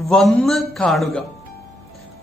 വന്ന് കാണുക.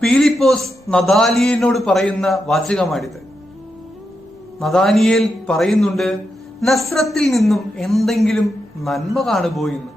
പീലിപ്പോസ് നദാലിയനോട് പറയുന്ന വാചകമാണിത്. നദാനിയേൽ പറയുന്നുണ്ട് നസ്രത്തിൽ നിന്നും എന്തെങ്കിലും നന്മ കാണുപോയെന്ന്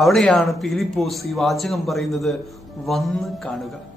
അവിടെയാണ് പീലിപ്പോസ് ഈ വാചകം പറയുന്നത് വന്ന് കാണുക.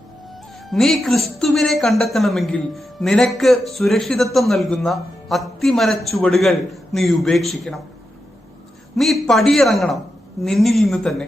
നീ ക്രിസ്തുവിനെ കണ്ടെത്തണമെങ്കിൽ നിനക്ക് സുരക്ഷിതത്വം നൽകുന്ന അത്തിമര ചുവടുകൾ നീ ഉപേക്ഷിക്കണം. നീ പടിയിറങ്ങണം നിന്നിൽ നിന്ന് തന്നെ.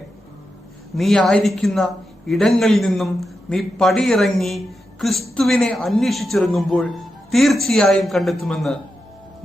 നീ ആയിരിക്കുന്ന ഇടങ്ങളിൽ നിന്നും നീ പടിയിറങ്ങി ക്രിസ്തുവിനെ അന്വേഷിച്ചിറങ്ങുമ്പോൾ തീർച്ചയായും കണ്ടെത്തുമെന്ന്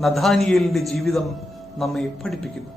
നഥാനിയലിന്റെ ജീവിതം നമ്മെ പഠിപ്പിക്കുന്നു.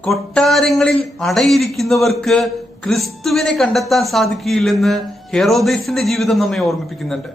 കൊട്ടാരങ്ങളിൽ അടയിരിക്കുന്നവർക്ക് ക്രിസ്തുവിനെ കണ്ടെത്താൻ സാധിക്കുകയില്ലെന്ന് ഹെറോദേസിന്റെ ജീവിതം നമ്മെ ഓർമ്മിപ്പിക്കുന്നുണ്ട്.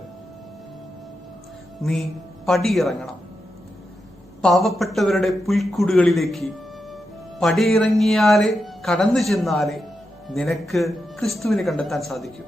നീ പടിയിറങ്ങണം. പാവപ്പെട്ടവരുടെ പുൽക്കൂടുകളിലേക്ക് പടിയിറങ്ങിയാലേ കടന്നു ചെന്നാലേ നിനക്ക് ക്രിസ്തുവിനെ കണ്ടെത്താൻ സാധിക്കും.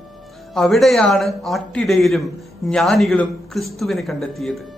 അവിടെയാണ് ആട്ടിടയിലും ജ്ഞാനികളും ക്രിസ്തുവിനെ കണ്ടെത്തിയത്.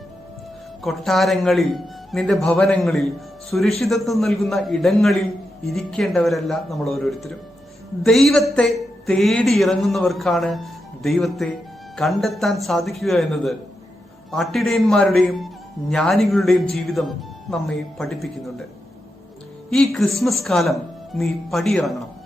കൊട്ടാരങ്ങളിൽ നിന്റെ ഭവനങ്ങളിൽ സുരക്ഷിതത്വം നൽകുന്ന ഇടങ്ങളിൽ ഇരിക്കേണ്ടവരല്ല നമ്മൾ ഓരോരുത്തരും. ദൈവത്തെ തേടി ഇറങ്ങുന്നവർക്കാണ് ദൈവത്തെ കണ്ടെത്താൻ സാധിക്കുക എന്നത്. ആട്ടിടയന്മാരുടെയും ജ്ഞാനികളുടെയും ജീവിതം നമ്മെ പഠിപ്പിക്കുന്നുണ്ട്. ഈ ക്രിസ്മസ് കാലം നീ പടിയിറങ്ങണം.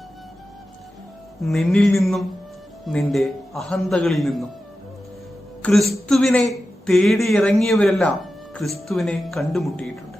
നിന്നിൽ നിന്നും നിന്റെ അഹന്തകളിൽ നിന്നും. ക്രിസ്തുവിനെ തേടി ഇറങ്ങിയവരെല്ലാം ക്രിസ്തുവിനെ കണ്ടുമുട്ടിയിട്ടുണ്ട്.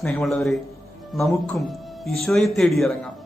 സ്നേഹമുള്ളവരെ നമുക്കും ഈശോയെ തേടി ഇറങ്ങാം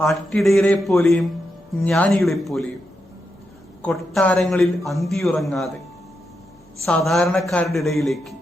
ആട്ടിടയരെ പോലെയും ജ്ഞാനികളെ പോലെയും. കൊട്ടാരങ്ങളിൽ അന്തിയുറങ്ങാതെ സാധാരണക്കാരുടെ ഇടയിലേക്ക്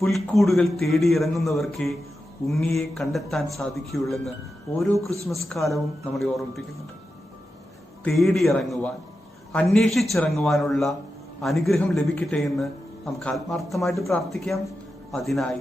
പുൽക്കൂടുകൾ തേടി ഇറങ്ങുന്നവർക്ക് ഉണ്ണിയെ കണ്ടെത്താൻ സാധിക്കുകയുള്ളെന്ന് ഓരോ ക്രിസ്മസ് കാലവും നമ്മളെ ഓർമ്മിപ്പിക്കുന്നുണ്ട്. തേടിയിറങ്ങുവാൻ അന്വേഷിച്ചിറങ്ങുവാനുള്ള അനുഗ്രഹം ലഭിക്കട്ടെ എന്ന് നമുക്ക് ആത്മാർത്ഥമായിട്ട് പ്രാർത്ഥിക്കാം. അതിനായി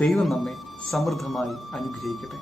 ദൈവം നമ്മെ സമൃദ്ധമായി അനുഗ്രഹിക്കട്ടെ.